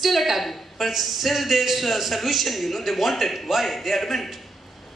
Still a taboo. But still there's a solution, you know, they want it. Why? They are adamant.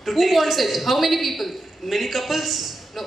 To Who take wants it? How many people? Many couples. No.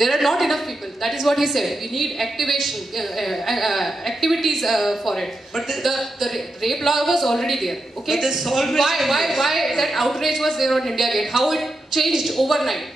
There are not enough people. That is what he said. We need activation, uh, uh, uh, activities uh, for it. But the- the, the ra- rape law was already there. Okay. But the solvent- why why why that outrage was there on India Gate? How it changed overnight?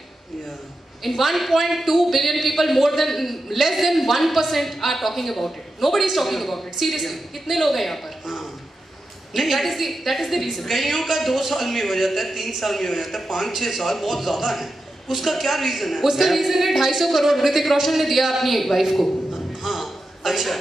Yeah. In 1.2 billion people, more than less than one percent are talking about it. Nobody is talking about it. Seriously, कितने लोग हैं यहाँ पर? हाँ. That is the that is the reason. कईयों का दो साल में हो जाता है तीन साल में हो जाता है पाँच छह साल बहुत ज़्यादा है। उसका क्या रीजन है? उसका रीजन है ढाई सौ करोड़। ऋतिक रोशन ने दिया अपनी एक वाइफ को। हाँ अच्छा।